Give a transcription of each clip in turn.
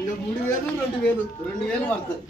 ఇంకా మూడు వేలు రెండు వేలు రెండు వేలు పడుతుంది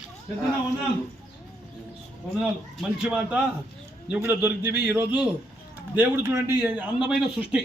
వందనాలు. వందనాలు. మంచి మాట. నువ్వు కూడా దొరికితేవి. ఈరోజు దేవుడు చూడండి అందమైన సృష్టి.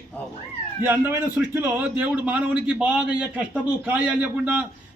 ఈ అందమైన సృష్టిలో దేవుడు మానవునికి బాగా ఏ కష్టము కాయ లేకుండా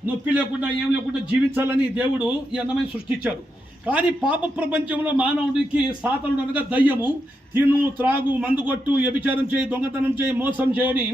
నొప్పి లేకుండా ఏం లేకుండా జీవించాలని దేవుడు ఈ అందమైన సృష్టించాడు కానీ పాప ప్రపంచంలో మానవుడికి సాతనుడు అనగా దయ్యము. తిను త్రాగు మందు కొట్టు వ్యభిచారం చేయి దొంగతనం చేయి మోసం చేయని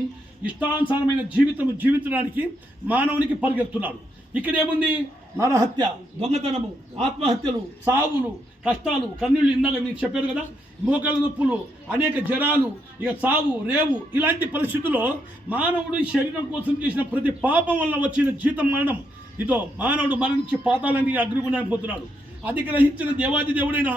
ఇష్టానుసారమైన జీవితం జీవించడానికి మానవునికి పరిగెత్తున్నాడు ఇక్కడేముంది నరహత్య దొంగతనము ఆత్మహత్యలు సావులు కష్టాలు కన్నీళ్ళు ఇందాక మీకు చెప్పారు కదా? మోకాల నొప్పులు అనేక జ్వరాలు ఇక సావు రేవు ఇలాంటి పరిస్థితుల్లో మానవుడు ఈ శరీరం కోసం చేసిన ప్రతి పాపం వల్ల వచ్చిన జీతం మరణం. ఇదో మానవుడు మరణించి పాతాలని అగ్నిగుణానికి పోతున్నాడు. అది గ్రహించిన దేవాది దేవుడైన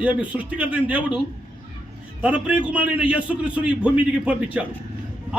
ఏమి సృష్టికర్తైన దేవుడు తన ప్రియకుమారుడైన యేసుక్రీస్తుని ఈ భూమి మీదికి పంపించాడు.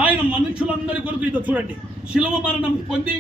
ఆయన మనుషులందరి కొరకు ఇది చూడండి. శిలవ మరణం పొంది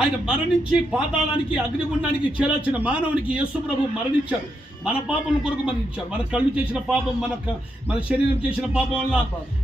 ఆయన మరణించి పాతాళానికి అగ్నిగుండానికి చేరాల్సిన మానవునికి యేసు ప్రభు మరణించారు మన పాపం కొరకు మరణించారు మన కళ్ళు చేసిన పాపం మన మన శరీరం చేసిన పాపం వల్ల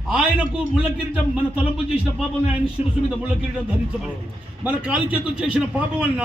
ఆయనకు ముళ్ళకిరీటం మన తలంపు చేసిన పాపం ఆయన శిరస్సు మీద ముళ్ళకిరీటం ధరించబడింది. మన కాలు చేతులు చేసిన పాపం వలన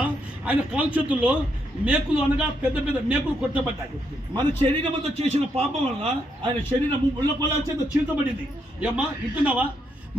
ఆయన కాలు చేతుల్లో మేకులు అనగా పెద్ద పెద్ద మేకులు కొట్టబడ్డాయి. మన శరీరంతో చేసిన పాపం వలన ఆయన శరీరము ముళ్ళ కొలాల చేత చీల్చబడింది. ఏమ్మా వింటున్నావా?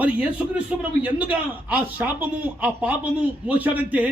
మరి యేసుక్రీస్తు ప్రభు ఎందుకు ఆ శాపము ఆ పాపము మోశాడంటే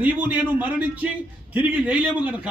నీవు నేను మరణించి తిరిగి లేయలేము గనక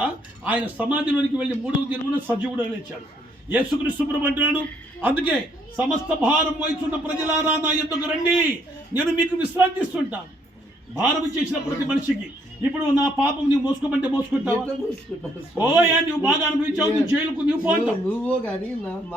ఆయన సమాధిలోనికి వెళ్ళి మూడవ దినమున సజీవుడు లేచాడు. యేసుక్రీస్తు ప్రభు అంటున్నాడు అందుకే సమస్త భారం వహిస్తున్న ప్రజలారా నా ఎందుకు రండి. నేను మీకు విశ్రాంతిస్తుంటాను. భారం చేసిన ప్రతి మనిషికి. ఇప్పుడు నా పాపం నువ్వు మోసుకోమంటే మోసుకుంటావా? ఓయా నువ్వు బాగా అనుభవించావు నువ్వు జైలుకు నువ్వు పోంటావు నువ్వు-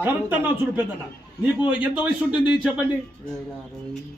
కరెక్ట్ అన్నావు చూడు పెద్దన్న. నీకు ఎంత వయసు ఉంటుంది చెప్పండి?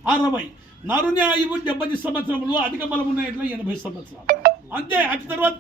అరవై. నరుని ఆయువు డెబ్బై సంవత్సరములు అధిక బలం ఉన్న ఇట్లా ఎనభై సంవత్సరాలు. అంతే అటు తర్వాత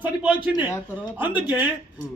తర్వాత అందుకే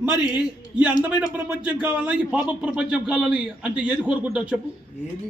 మరి ఈ అందమైన ప్రపంచం కావాలా ఈ పాప ప్రపంచం కావాలని అంటే ఏది కోరుకుంటావు చెప్పు? ఏది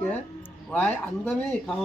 కావాలి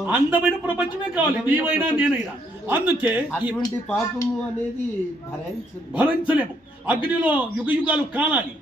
అందమైన ప్రపంచమే కావాలి. నీవైనా నేనైనా. అందుకే పాపము అనేది భరించలేము. అగ్నిలో యుగ యుగాలు కాలాలి.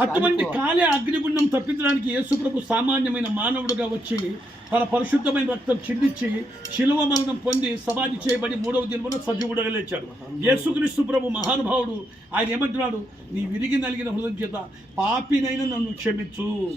అటువంటి కాలే అగ్నిగుండం తప్పించడానికి యేసుప్రభు సామాన్యమైన మానవుడుగా వచ్చి తన పరిశుద్ధమైన రక్తం చిందించి శిలువ మరణం పొంది సమాధి చేయబడి మూడవ దినమున సజీవుడుగా లేచాడు. యేసుక్రీస్తు ప్రభు మహానుభావుడు. ఆయన ఏమంటున్నాడు? నీ విరిగి నలిగిన హృదయం చేత పాపినైనా నన్ను క్షమించు.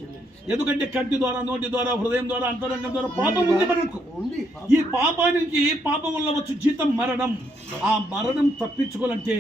ఎందుకంటే కంటి ద్వారా నోటి ద్వారా హృదయం ద్వారా అంతరంగం ద్వారా పాపం ఉంది మనకు. ఈ పాపానికి పాపం వల్ల వచ్చు జీతం మరణం. ఆ మరణం తప్పించుకోవాలంటే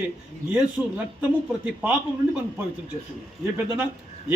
యేసు రక్తము ప్రతి పాపం నుండి మనం పవిత్రం చేస్తుంది. ఏ పెద్దనా?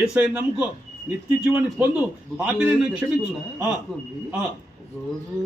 ఏసై నమ్ముకో. నిత్య జీవాన్ని పొందు. పాపిని క్షమించు.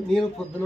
నేను పొద్దున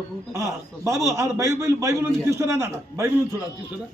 బాబు ఆ బైబిల్ బైబిల్ నుంచి తీసుకురా నాన్న. బైబిల్ నుంచి చూడాలి తీసుకురా.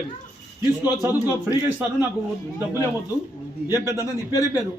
ఏమి? తీసుకో చదువుకో ఫ్రీగా ఇస్తారు నాకు డబ్బులు ఏమొద్దు ఏం పెద్దనా నీ పేరే పేరు?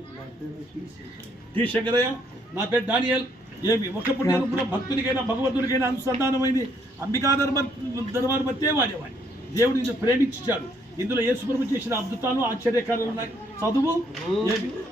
టి. శంకరయ్య నా పేరు డానియల్. ఏమి ఒకప్పుడు నేను కూడా భక్తునికైనా భగవంతునికైనా అనుసంధానమైంది. అంబికా దర్బార్ దర్బార్ బట్టే వాడేవాడిని దేవుడు నిన్ను ప్రేమించాడు. ఇందులో యేసుప్రభు చేసిన అద్భుతాలు ఆశ్చర్యకారాలు ఉన్నాయి. చదువు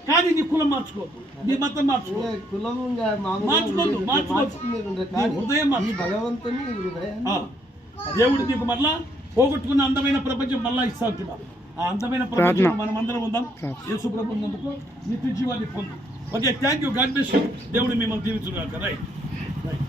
కానీ నీ కులం మార్చుకోవద్దు నీ మతం మార్చుకో. ఇంకా మామూలుగా మార్చుకోవద్దు, హృదయం మార్చుకో. భగవంతుని దేవుడు నీకు మళ్ళా పోగొట్టుకున్న అందమైన ప్రపంచం మళ్ళా ఇస్తా ఉంటున్నాడు ఆ అందమైన ప్రపంచం మనం అందరం ఉందాం. యేసు ప్రభు ఉన్నందుకు నిత్య జీవాన్ని పొందు. Okay thank you God bless you దేవుడు మిమ్మల్ని దీవించుగాక. రైట్ రైట్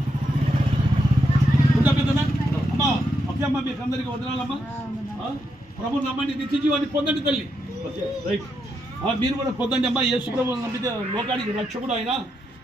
ఇంకా పెద్దనా? అమ్మా ఓకే అమ్మా మీకు అందరికీ వదనాలమ్మా. ఆ, ప్రభు నమ్మండి నిత్య జీవాన్ని పొందండి తల్లి. ఓకే రైట్ ఆ, మీరు కూడా పొందండి అమ్మా. యేసు ప్రభు నమ్మితే లోకానికి రక్షకుడు ఆయన.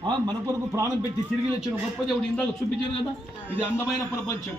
ఆ, మన కొరకు ప్రాణం పెట్టి తిరిగి వచ్చిన గొప్ప దేవుడు ఇందాక చూపించారు కదా? ఇది అందమైన ప్రపంచం.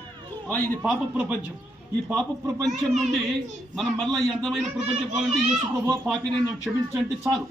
ఆ, ఇది పాప ప్రపంచం. ఈ పాప ప్రపంచం నుండి మనం మళ్ళీ ఈ అందమైన ప్రపంచం పోవాలంటే యేసు ప్రభు పాపిని నన్ను క్షమించంటే చాలు.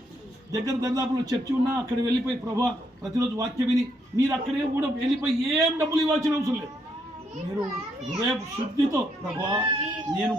దగ్గర దరిదాపులో చర్చి ఉన్నా అక్కడ వెళ్ళిపోయి ప్రభా ప్రతిరోజు వాక్యం విని మీరు అక్కడే కూడా వెళ్ళిపోయి ఏం డబ్బులు ఇవ్వాల్సిన అవసరం లేదు. మీరు హృదయ శుద్ధితో ప్రభా నేను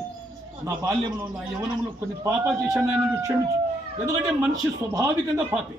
నా బాల్యంలో నా యవనంలో కొన్ని పాపాలు చేశాను ఆయన క్షమించు. ఎందుకంటే మనిషి స్వాభావికంగా పాపే.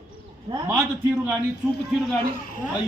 మాట తీరు కానీ చూపు తీరు కానీ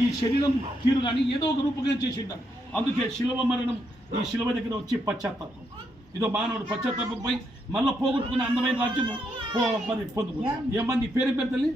ఈ శరీరం తీరు కానీ ఏదో ఒక రూపంగా చేసి ఉంటాం అందుకే శిలవ మరణం ఈ శిలువ దగ్గర వచ్చి పశ్చాత్తాపం. ఇదో మానవుడు పశ్చాత్తాపంపై మళ్ళీ పోగొట్టుకున్న అందమైన రాజ్యము పో మరి పొందుకుంటాం ఏమంది పేరు పేరు తల్లి?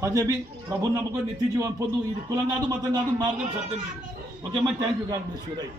సజబి ప్రభు నమ్మకం నిత్య జీవం పొందు. ఇది కులం కాదు మతం కాదు మార్గం సత్యం. ఓకే అమ్మా thank you God bless you right